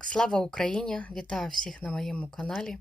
Слава Україні! Вітаю всіх на моєму каналі.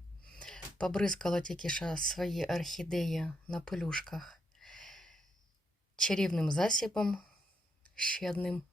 Побризкала тільки що свої орхідеї на пелюшках чарівним засібом. Ще одним.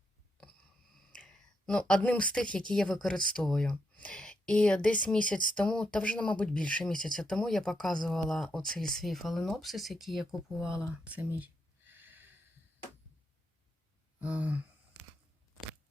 Ну, одним з тих, які я використовую. І десь місяць тому, та вже, мабуть, більше місяця тому я показувала оцей свій фаленопсис, який я купувала. Це мій.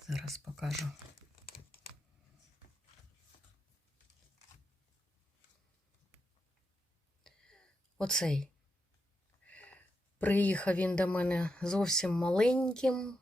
Зараз покажу. Оцей. Приїхав він до мене зовсім маленьким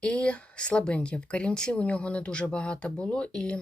і слабеньким. В корінців у нього не дуже багато було, і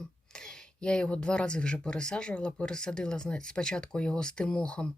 я його два рази вже пересаджувала. Пересадила спочатку його з тим мохом,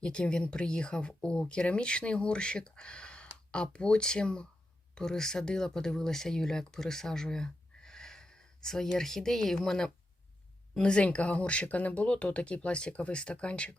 яким він приїхав у керамічний горщик, а потім пересадила, подивилася Юля, як пересаджує свої орхідеї. І в мене низенького горщика не було, то такий пластиковий стаканчик.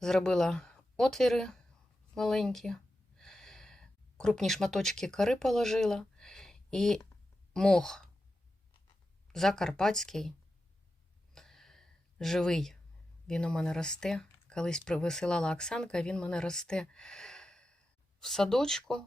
Зробила отвіри маленькі, крупні шматочки кори положила і мох закарпатський, живий. Він у мене росте. Колись висилала Оксанка, він у мене росте в садочку.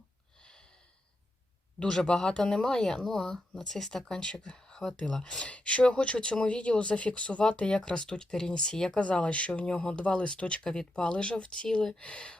Дуже багато немає, ну а на цей стаканчик хватило. Що я хочу в цьому відео зафіксувати, як ростуть корінці. Я казала, що в нього два листочка від палежа вціли,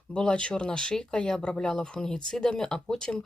була чорна шийка, я обробляла фунгіцидами, а потім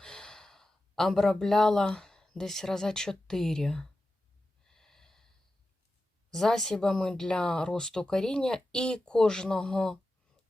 обробляла десь раза чотири засібами для росту коріння. І кожного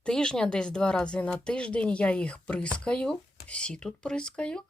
тижня, десь два рази на тиждень, я їх прискаю, всі тут прискаю.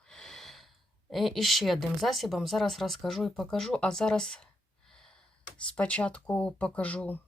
І ще одним засібом зараз розкажу і покажу. А зараз спочатку покажу,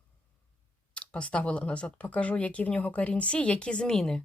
поставила назад, покажу, які в нього корінці, які зміни.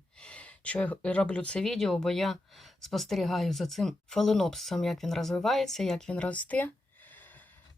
Що я роблю це відео, бо я спостерігаю за цим фаленопсисом, як він розвивається, як він росте.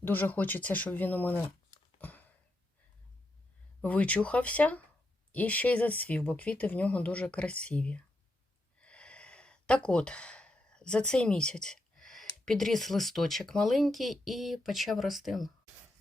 Дуже хочеться, щоб він у мене вичухався і ще й зацвів, бо квіти в нього дуже красиві. Так от, за цей місяць підріс листочок маленький і почав рости.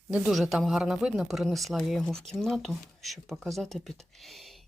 Не дуже там гарно видно, перенесла я його в кімнату, щоб показати під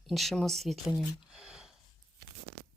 іншим освітленням.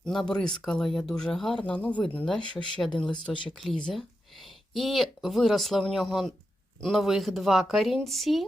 Набризкала я дуже гарно, ну, видно, да, що ще один листочок лізе. І виросло в нього нових два корінці.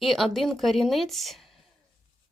І один корінець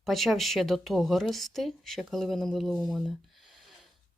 почав ще до того рости, ще коли воно було у мене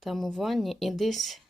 там у ванні, і десь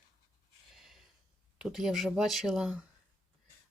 тут я вже бачила.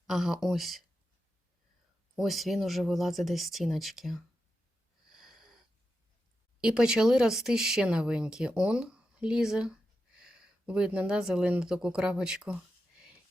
Ага, ось. Ось він уже вилазить до стіночки. І почали рости ще новенькі. Он лізе. Видно, да, зелену таку крапочку.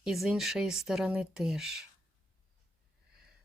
І з іншої сторони теж.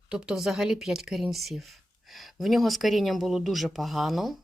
Тобто, взагалі, 5 корінців. В нього з корінням було дуже погано.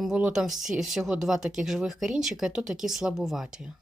Було там всі, всього два таких живих корінчика, і то такі слабуваті.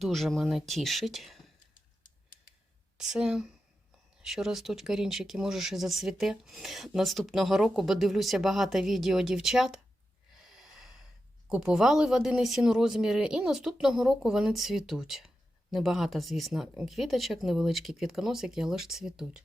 Дуже мене тішить. Це, що ростуть корінчики, може, ще зацвіте наступного року, бо дивлюся багато відео дівчат. Купували в 1,7 розміри, і наступного року вони цвітуть. Небагато, звісно, квіточок, невеличкі квітконосики, але ж цвітуть.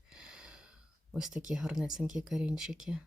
Ось такі гарнесенькі корінчики.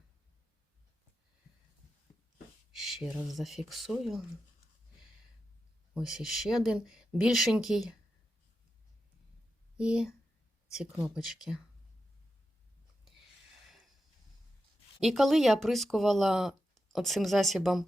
Ще раз зафіксую. Ось іще один. Більшенький. І ці кнопочки. І коли я оприскувала оцим засібом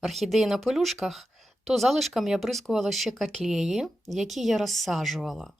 орхідеї на полюшках, то залишком я бризкувала ще котлеї, які я розсаджувала.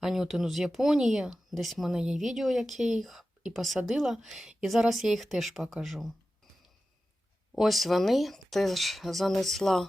Анютину з Японії. Десь в мене є відео, як я їх і посадила. І зараз я їх теж покажу. Ось вони теж занесла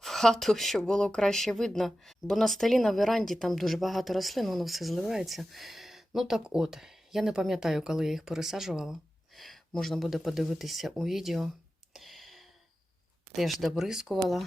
в хату, щоб було краще видно. Бо на столі на веранді там дуже багато рослин, воно все зливається. Ну так от, я не пам'ятаю, коли я їх пересаджувала. Можна буде подивитися у відео. Теж добризкувала.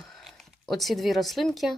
Оці дві рослинки,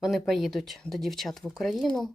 вони поїдуть до дівчат в Україну.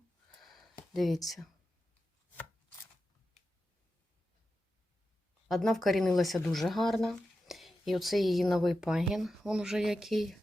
Дивіться. Одна вкорінилася дуже гарно. І оце її новий пагін, він уже який.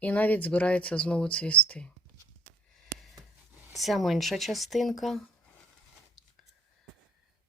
і навіть збирається знову цвісти. Ця менша частинка.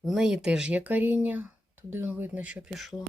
В неї теж є коріння, туди он видно, що пішло.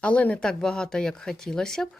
Але не так багато, як хотілося б.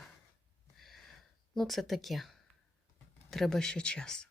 Ну, це таке. Треба ще час.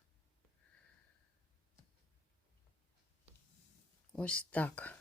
Ось так.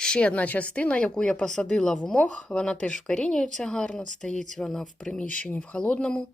Ще одна частина, яку я посадила в мох, вона теж вкорінюється гарно, стоїть вона в приміщенні в холодному,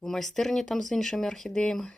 в майстерні там з іншими орхідеями.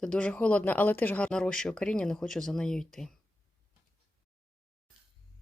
Це дуже холодно, але теж гарно нарощую коріння, не хочу за нею йти.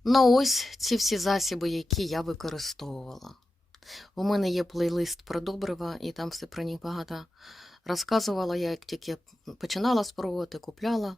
Ну ось ці всі засіби, які я використовувала. У мене є плейлист про добрива, і там все про них багато розказувала. Я як тільки починала спробувати, купляла,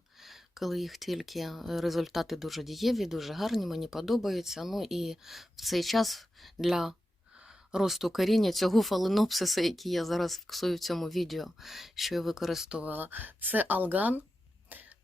коли їх тільки. Результати дуже дієві, дуже гарні, мені подобаються. Ну і в цей час для росту коріння цього фаленопсиса, який я зараз фіксую в цьому відео, що я використовувала, це алган,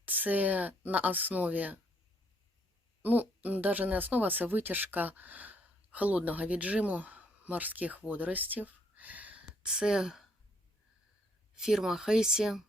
це на основі, ну, навіть не основа, це витяжка холодного віджиму морських водоростів. Це фірма Хейсі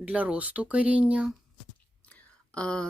для росту коріння.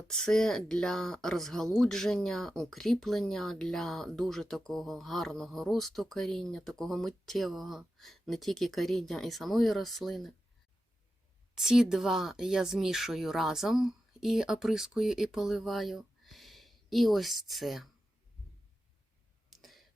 Це для розгалудження, укріплення, для дуже такого гарного росту коріння, такого миттєвого, не тільки коріння і самої рослини. Ці два я змішую разом і оприскую, і поливаю. І ось це.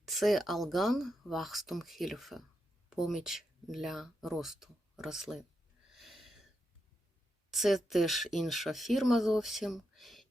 Це алган Вахстумхільфе, поміч для росту рослин. Це теж інша фірма зовсім.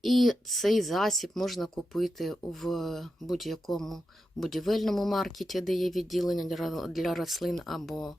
І цей засіб можна купити в будь-якому будівельному маркеті, де є відділення для- рослин, або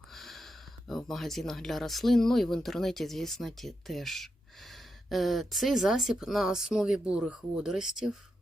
в магазинах для рослин. Ну і в інтернеті, звісно, теж. Е, Цей засіб на основі бурих водоростів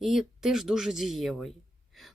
і теж дуже дієвий.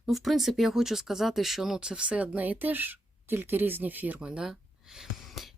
Ну, в принципі, я хочу сказати, що ну, це все одне і те ж, тільки різні фірми. Да?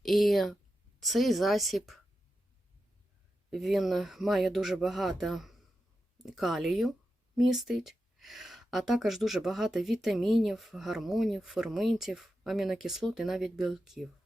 І цей засіб він має дуже багато калію містить, а також дуже багато вітамінів, гормонів, ферментів, амінокислот і навіть білків.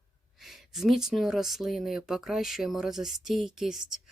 Зміцнює рослини, покращує морозостійкість,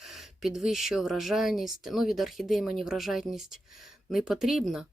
підвищує вражайність. Ну, від орхідей мені вражайність не потрібна,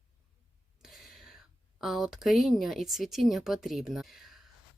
а от коріння і цвітіння потрібно.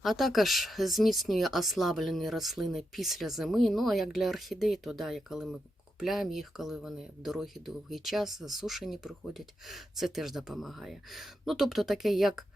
А також зміцнює ослаблені рослини після зими. Ну, а як для орхідей, то да, коли ми купляємо їх, коли вони в дорогі довгий час, засушені приходять, це теж допомагає. Ну, тобто, таке, як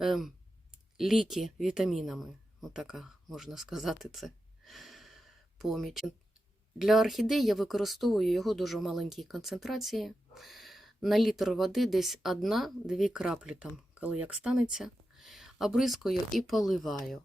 е, ліки вітамінами. Отака, можна сказати, це поміч. Для орхідей я використовую його дуже в маленькій концентрації. На літр води десь одна-дві краплі, там, коли як станеться обрискую і поливаю.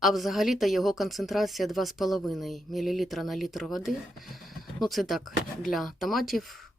А взагалі-то його концентрація 2,5 мл на літр води. Ну, це так, для томатів,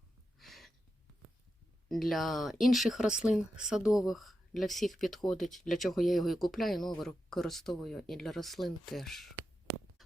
для інших рослин садових, для всіх підходить. Для чого я його і купляю, ну, використовую і для рослин теж.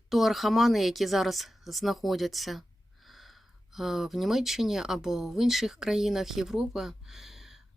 То архамани, які зараз знаходяться е, в Німеччині або в інших країнах Європи,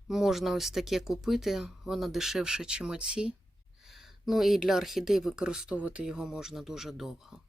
Можна ось таке купити, воно дешевше, ніж оці. Ну і для орхідей використовувати його можна дуже довго.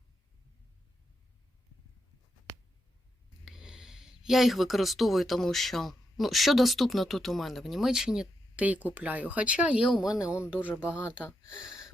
Я їх використовую, тому що, ну, що доступно тут у мене в Німеччині, те і купляю. Хоча є у мене он дуже багато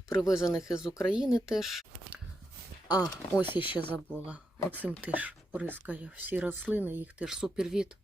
привезених із України теж. А, ось іще забула. Оцим теж прискаю. Всі рослини, їх теж супервід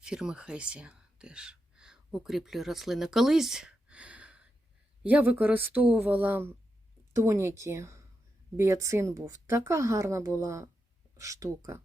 фірми Хесі теж укріплює рослини. Колись я використовувала тоніки, біоцин був. Така гарна була штука.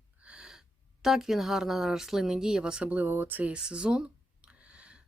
Так він гарно на рослини діяв, особливо оцей сезон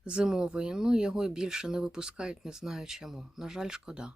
зимовий. Ну, його більше не випускають, не знаю чому. На жаль, шкода.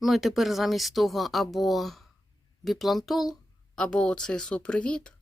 Ну і тепер замість того або біплантол, або оцей супривід,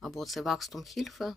або це Вакстум Хільфе.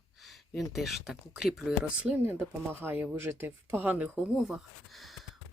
Він теж так укріплює рослини, допомагає вижити в поганих умовах.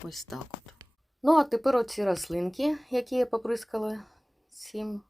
Ось так от. Ну, а тепер оці рослинки, які я поприскала цим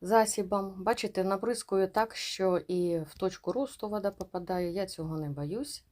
засібом. Бачите, набризкую так, що і в точку росту вода попадає. Я цього не боюсь.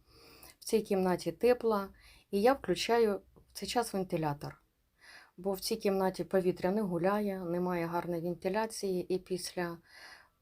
В цій кімнаті тепла, і я включаю в цей час вентилятор. Бо в цій кімнаті повітря не гуляє, немає гарної вентиляції, і після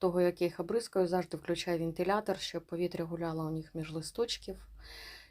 того, як я їх обрискаю, завжди включаю вентилятор, щоб повітря гуляло у них між листочків,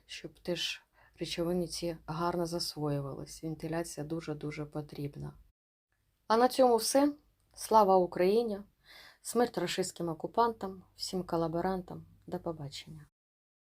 щоб теж речовини ці гарно засвоювались. Вентиляція дуже-дуже потрібна. А на цьому все. Слава Україні! Смерть рашистським окупантам, всім колаборантам. До побачення.